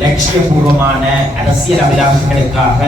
லட்சியபூர்வமான அரசியல் அபிலாஷங்களுக்காக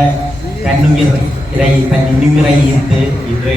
தன்னுயிரை தன் இன்னுயிரை ஈர்த்து இன்று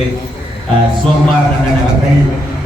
சோமார் சிவகுமார் அவர்கள்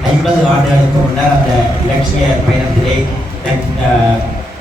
ஐம்பது ஆண்டுகளுக்கு முன்னர் அந்த இலட்சிய பயணத்திலே தன்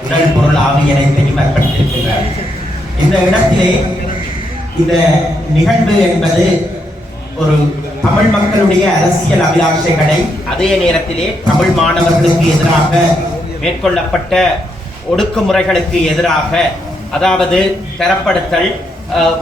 உடல் பொருள் ஆவி அனைத்தையும் அர்ப்பணித்திருக்கின்றார் இந்த இடத்திலே இந்த நிகழ்வு என்பது ஒரு தமிழ் மக்களுடைய அரசியல் அபிலாஷைகளை அதே நேரத்திலே தமிழ் மாணவர்களுக்கு எதிராக மேற்கொள்ளப்பட்ட ஒடுக்குமுறைகளுக்கு எதிராக அதாவது தரப்படுத்தல்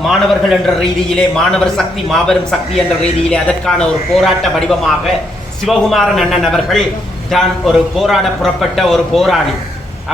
மாணவர்கள் என்ற ரீதியிலே மாணவர் சக்தி மாபெரும் சக்தி என்ற ரீதியிலே அதற்கான ஒரு போராட்ட வடிவமாக சிவகுமாரன் அண்ணன் அவர்கள் தான் ஒரு போராட புறப்பட்ட ஒரு போராளி.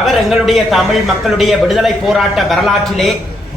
அவர் எங்களுடைய தமிழ் மக்களுடைய விடுதலை போராட்ட வரலாற்றிலே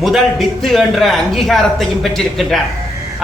முதல் வித்து என்ற அங்கீகாரத்தையும் பெற்றிருக்கின்றார்.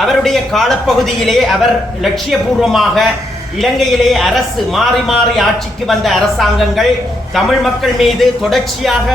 அவருடைய காலப்பகுதியிலே அவர் லட்சியபூர்வமாக இலங்கையிலே அரசு மாறி மாறி ஆட்சிக்கு வந்த அரசாங்கங்கள் தமிழ் மக்கள் மீது தொடர்ச்சியாக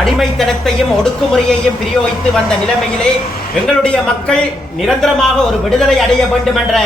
அடிமைத்தனத்தையும் ஒடுக்குமுறையையும் பிரயோகித்து வந்த நிலைமையிலே எங்களுடைய மக்கள் நிரந்தரமாக ஒரு விடுதலை அடைய வேண்டும் என்ற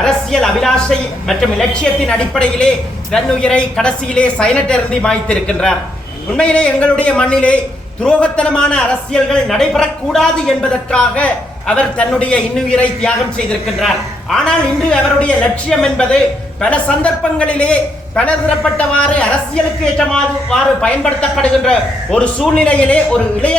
அரசியல் அபிலாஷை மற்றும் இலட்சியத்தின் அடிப்படையிலே தன்னுயிரை கடைசியிலே சைனட்டெருந்தி மாய்த்திருக்கின்றார். உண்மையிலே எங்களுடைய மண்ணிலே துரோகத்தனமான அரசியல்கள் நடைபெறக்கூடாது என்பதற்காக அவர் தன்னுடைய இன்னுயிரை தியாகம் செய்திருக்கின்றார். ஆனால் இன்று அவருடைய லட்சியம் என்பது பல சந்தர்ப்பங்களிலே பலதரப்பட்டவாறு அரசியலுக்கு ஏற்றமாறு பயன்படுத்தப்படுகின்ற ஒரு சூழ்நிலையிலே ஒரு இளைய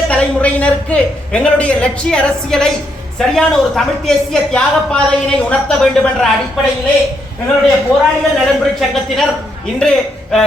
தலைமுறையினருக்கு எங்களுடைய லட்சிய அரசியலை சரியான ஒரு தமிழ் தேசிய தியாக பாதையினை உணர்த்த வேண்டும் என்ற அடிப்படையிலே எங்களுடைய போராளிகள் நலன்புரி சங்கத்தினர் இன்று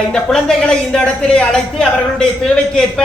இந்த குழந்தைகளை இந்த இடத்திலே அழைத்து அவர்களுடைய தேவைக்கேற்ப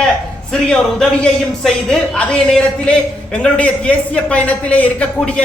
சிறிய ஒரு உதவியையும் செய்து அதே நேரத்திலே எங்களுடைய தேசிய பயணத்திலே இருக்கக்கூடிய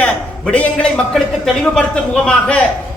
விடயங்களை மக்களுக்கு தெளிவுபடுத்தும் முகமாக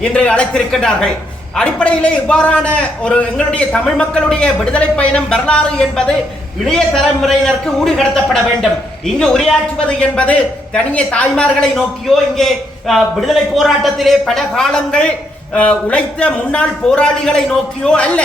இன்று அழைத்திருக்கின்றார்கள். அடிப்படையிலே இவ்வாறான ஒரு எங்களுடைய தமிழ் மக்களுடைய விடுதலை பயணம் வரலாறு என்பது இளைய தலைமுறையினருக்கு ஊடுகடத்தப்பட வேண்டும். இங்கு உரையாற்றுவது என்பது தனியே தாய்மார்களை நோக்கியோ இங்கே விடுதலை போராட்டத்திலே பல காலங்கள் உழைத்த முன்னாள் போராளிகளை நோக்கியோ அல்ல.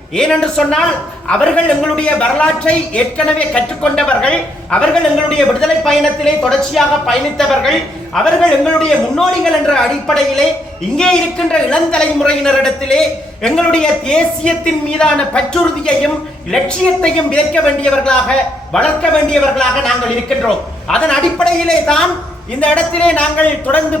ஏனென்று சொன்னால் அவர்கள் எங்களுடைய வரலாற்றை ஏற்கனவே கற்றுக்கொண்டவர்கள் அவர்கள் எங்களுடைய விடுதலை பயணத்திலே தொடர்ச்சியாக பயணித்தவர்கள் அவர்கள் எங்களுடைய முன்னோடிகள் என்ற அடிப்படையிலே இங்கே இருக்கின்ற இளந்தலைமுறையினரிடத்திலே எங்களுடைய தேசியத்தின் மீதான பற்றுறுதியையும் லட்சியத்தையும் விதைக்க வேண்டியவர்களாக வளர்க்க வேண்டியவர்களாக நாங்கள் இருக்கின்றோம். அதன் அடிப்படையிலே தான் இந்த இடத்திலே நாங்கள் தொடர்ந்து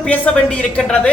பேச வேண்டி இருக்கின்றது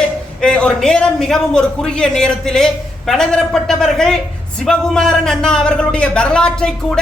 ஒரு நேரம் மிகவும் ஒரு குறுகிய நேரத்திலே பலதரப்பட்டவர்கள் சிவகுமாரன் அண்ணா அவர்களுடைய வரலாற்றை கூட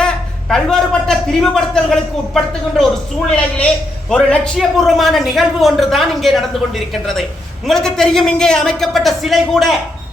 பல்வேறுபட்ட திரிவுபடுத்தல்களுக்கு உட்படுத்துகின்ற ஒரு சூழ்நிலையிலே ஒரு லட்சியபூர்வமான நிகழ்வு ஒன்றுதான் இங்கே நடந்து கொண்டிருக்கின்றது. உங்களுக்கு தெரியும் இங்கே அமைக்கப்பட்ட சிலை கூட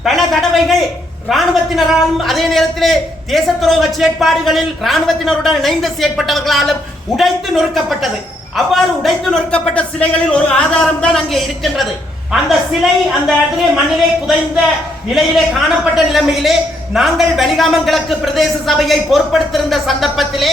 பல தடவைகள் இராணுவத்தினராலும் அதே நேரத்திலே தேச துரோக செயற்பாடுகளில் இராணுவத்தினருடன் இணைந்து செயற்பட்டவர்களாலும் உடைத்து நொறுக்கப்பட்டது. அவ்வாறு உடைத்து நொறுக்கப்பட்ட சிலைகளில் ஒரு ஆதாரம் தான் அங்கே இருக்கின்றது. அந்த சிலை அந்த இடத்திலே மண்ணிலே புதைந்த நிலையிலே காணப்பட்ட நிலைமையிலே நாங்கள் வெளிகாமன் கிழக்கு பிரதேச சபையை பொறுப்படுத்திருந்த சந்தர்ப்பத்திலே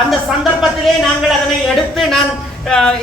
அந்த சந்தர்ப்பத்திலே நாங்கள் அதனை எடுத்து நான் அஹ்,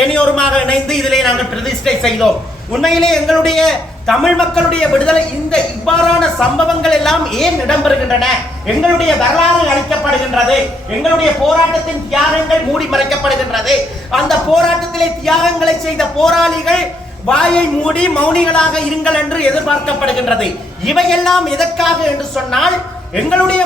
இணையோருமாக இணைந்து இதிலே நாங்கள் பிரதிஷ்டை செய்தோம். உண்மையிலே எங்களுடைய தமிழ் மக்களுடைய விடுதலை இந்த இவ்வாறான சம்பவங்கள் எல்லாம் ஏன் இடம்பெறுகின்றன? எங்களுடைய வரலாறு அளிக்கப்படுகின்றது. எங்களுடைய போராட்டத்தின் தியாகங்கள் மூடி மறைக்கப்படுகின்றது. அந்த போராட்டத்திலே தியாகங்களை செய்த போராளிகள் வாயை மூடி மௌனிகளாக இருங்கள் என்று எதிர்பார்க்கப்படுகின்றது. இவையெல்லாம் எதற்காக என்று சொன்னால் எங்களுடைய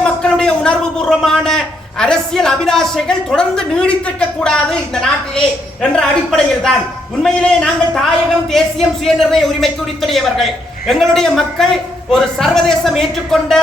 மக்களுடைய உணர்வு பூர்வமான அரசியல் அபிலாஷைகள் தொடர்ந்து நீடித்திருக்க கூடாது இந்த நாட்டிலே என்ற அடிப்படையில் தான் உண்மையிலே நாங்கள் தாயகம் தேசியம் சுயநிர்ணய உரிமை குறித்துடையவர்கள் எங்களுடைய மக்கள் ஒரு சர்வதேசம் ஏற்றுக்கொண்ட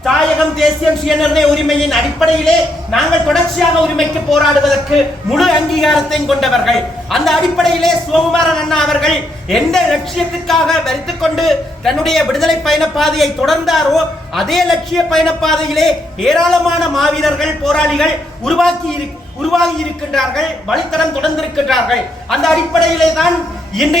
தாயகம் தேசியம் சுயநிர்ணய உரிமையின் அடிப்படையிலே நாங்கள் தொடர்ச்சியாக உரிமைக்கு போராடுவதற்கு முழு அங்கீகாரத்தையும் கொண்டவர்கள். அந்த அடிப்படையிலே சிவகுமாரன் அண்ணா அவர்கள் எந்த லட்சியத்துக்காக வரித்துக் கொண்டு தன்னுடைய விடுதலை பயண பாதையை தொடர்ந்தாரோ அதே லட்சிய பயண பாதையிலே ஏராளமான மாவீரர்கள் போராளிகள் உருவாக்கி உருவாகி இருக்கின்றார்கள் வழித்தடம் தொடர்ந்திருக்கின்றார்கள். அந்த அடிப்படையிலே தான் இன்று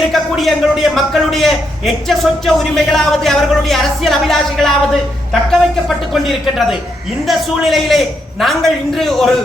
இருக்கக்கூடிய எங்களுடைய மக்களுடைய எச்ச சொச்ச உரிமைகளாவது அவர்களுடைய அரசியல் அபிலாஷைகளாவது தக்க வைக்கப்பட்டுக் கொண்டிருக்கின்றது. இந்த சூழ்நிலையிலே நாங்கள் இன்று ஒரு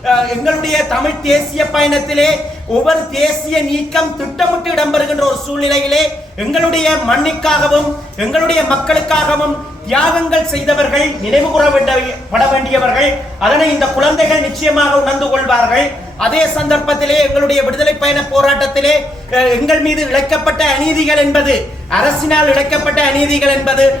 எங்களுடைய தமிழ் தேசிய பயணத்திலே ஒவ்வொரு தேசிய நீக்கம் திட்டமிட்டு இடம்பெறுகின்ற ஒரு சூழ்நிலையிலே எங்களுடைய மண்ணுக்காகவும் எங்களுடைய மக்களுக்காகவும் தியாகங்கள் செய்தவர்கள் நினைவு கூற வேண்டிய- பட வேண்டியவர்கள் அதனை இந்த குழந்தைகள் நிச்சயமாக உணர்ந்து கொள்வார்கள். அதே சந்தர்ப்பத்திலே எங்களுடைய விடுதலை பயண போராட்டத்திலே எங்கள் மீது இழைக்கப்பட்ட அநீதிகள் என்பது அரசினால் இழைக்கப்பட்ட அநீதிகள் என்பது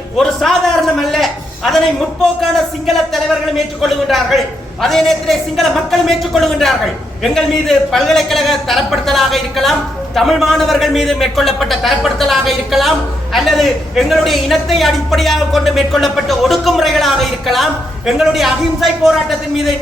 ஒரு சாதாரணம் அல்ல. அதனை முற்போக்கான சிங்கள தலைவர்களும் ஏற்றுக்கொள்கின்றார்கள். அதே நேரத்திலே சிங்கள மக்களும் ஏற்றுக்கொள்கின்றார்கள். எங்கள் மீது பல்கலைக்கழக தரப்படுத்தலாக இருக்கலாம் தமிழ் மாணவர்கள் மீது மேற்கொள்ளப்பட்ட தரப்படுத்தலாக இருக்கலாம் அல்லது எங்களுடைய இனத்தை அடிப்படையாக கொண்டு மேற்கொள்ளப்பட்ட ஒடுக்குமுறைகளாக இருக்கலாம் எங்களுடைய அகிம்சை போராட்டத்தின் மீது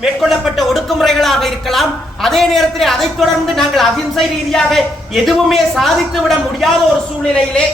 மேற்கொள்ளப்பட்ட ஒடுக்குமுறைகளாக இருக்கலாம். அதே நேரத்தில் அதைத் தொடர்ந்து நாங்கள் அகிம்சை ரீதியாக எதுவுமே சாதித்து விட முடியாத ஒரு சூழ்நிலையிலே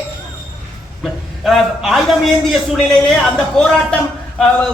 ஆயுதம் ஏந்திய சூழ்நிலையிலே அந்த போராட்டம்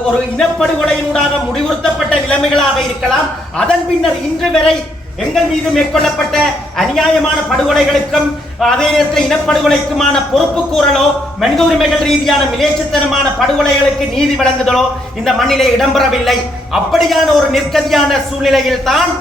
ஒரு இனப்படுகொலையினூடாக முடிவுறுத்தப்பட்ட நிலைமைகளாக இருக்கலாம். அதன் பின்னர் இன்று வரை எங்கள் மீது மேற்கொள்ளப்பட்ட அநியாயமான படுகொலைகளுக்கும் அதே நேரத்தில் இனப்படுகொலைக்குமான பொறுப்பு கூறலோ மனித உரிமைகள் ரீதியான மிலேச்சத்தனமான படுகொலைகளுக்கு நீதி வழங்குதலோ இந்த மண்ணிலே இடம்பெறவில்லை. அப்படியான ஒரு நிற்கதியான சூழ்நிலையில் தான்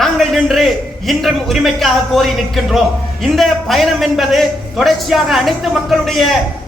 நாங்கள் நின்று இன்றும் உரிமைக்காக கோரி நிற்கின்றோம். இந்த பயணம் என்பது தொடர்ச்சியாக அனைத்து மக்களுடைய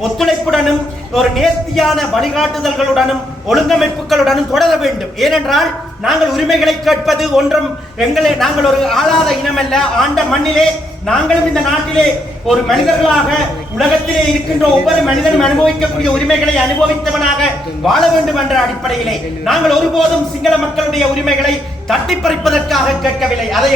ஒத்துழைப்புடனும் ஒரு நேர்த்தியான வழிகாட்டுதல்களுடனும் ஒழுங்கமைப்புகளுடனும் தொடர வேண்டும். ஏனென்றால் நாங்கள் உரிமைகளை கேட்பது ஒன்றும் எங்களை நாங்கள் ஒரு ஆளாத இனமல்ல. ஆண்ட மண்ணிலே நாங்களும் இந்த நாட்டிலே ஒரு மனிதர்களாக உலகத்திலே இருக்கின்ற ஒவ்வொரு மனிதனும் அனுபவிக்கக்கூடிய உரிமைகளை அனுபவித்தவனாக வாழ வேண்டும் என்ற அடிப்படையிலே நாங்கள் ஒருபோதும் சிங்கள மக்களுடைய உரிமைகளை தட்டி பறிப்பதற்காக கேட்கவில்லை. அதை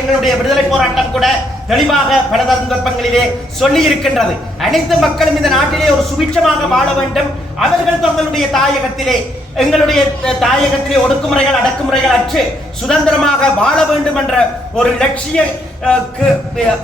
எங்களுடைய விடுதலை போராட்டம் கூட தெளிவாக பல சந்தர்ப்பங்களிலே சொல்லி இருக்கின்றது அனைத்து மக்களும் இந்த நாட்டிலே ஒரு சுபிட்சமாக வாழ வேண்டும். அவர்கள் தங்களுடைய தாயகத்திலே எங்களுடைய தாயகத்திலே ஒடுக்குமுறைகள் அடக்குமுறைகள் அற்று சுதந்திரமாக வாழ வேண்டும் என்ற ஒரு இலட்சிய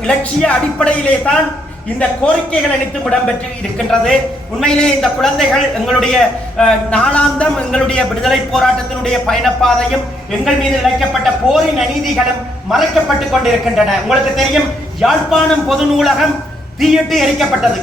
இலட்சிய அடிப்படையிலே தான் இந்த கோரிக்கைகள் அனைத்தும் இடம்பெற்று இருக்கின்றது. உண்மையிலே இந்த குழந்தைகள் எங்களுடைய அஹ், நாளாந்தம் எங்களுடைய விடுதலை போராட்டத்தினுடைய பயணப்பாதையும் எங்கள் மீது இழைக்கப்பட்ட போரின் அநீதிகளும் மறைக்கப்பட்டு கொண்டிருக்கின்றன. உங்களுக்கு தெரியும் யாழ்ப்பாணம் பொது நூலகம் தீயிட்டு எரிக்கப்பட்டது.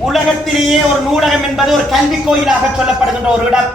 உலகத்திலேயே ஒரு நூலகம் என்பது ஒரு கல்வி கோயிலாக சொல்லப்படுகின்ற ஒரு இடம்.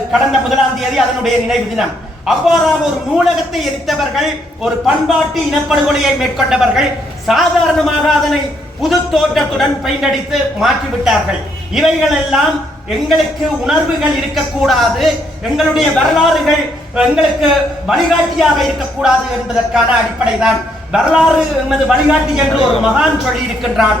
கடந்த முதலாம் தேதி அதனுடைய நினைவு தினம். அவ்வாறாக ஒரு நூலகத்தை எரித்தவர்கள் ஒரு பண்பாட்டு இனப்படுகொலையை மேற்கொண்டவர்கள் சாதாரணமாக அதனை புது தோற்றத்துடன் பெயிண்ட் மாற்றிவிட்டார்கள். இவைகள் எல்லாம் எங்களுக்கு உணர்வுகள் இருக்கக்கூடாது எங்களுடைய வரலாறுகள் எங்களுக்கு வழிகாட்டியாக இருக்கக்கூடாது என்பதற்கான அடிப்படை தான் வரலாறு என்பது வழிகாட்டி என்று ஒரு மகான் சொல்லி இருக்கின்றான்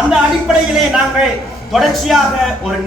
அந்த அடிப்படையிலே நாங்கள் தொடர்ச்சியாக ஒரு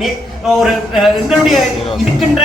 ஒரு எங்களுடைய இருக்கின்ற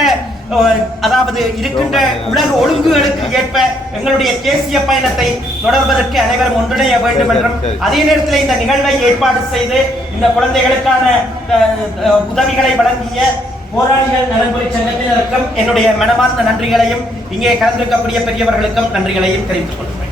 அதாவது இருக்கின்ற உலக ஒழுங்குகளுக்கு ஏற்ப எங்களுடைய தேசிய பயணத்தை தொடர்வதற்கு அனைவரும் ஒன்றிணைய வேண்டும் என்றும் அதே நேரத்தில் இந்த நிகழ்வை ஏற்பாடு செய்து இந்த குழந்தைகளுக்கான உதவிகளை வழங்கிய போராளிகள் நலன்புரி சங்கத்தினருக்கும் என்னுடைய மனமார்ந்த நன்றிகளையும் இங்கே கலந்திருக்கக்கூடிய பெரியவர்களுக்கும் நன்றிகளையும் தெரிவித்துக் கொள்கிறேன்.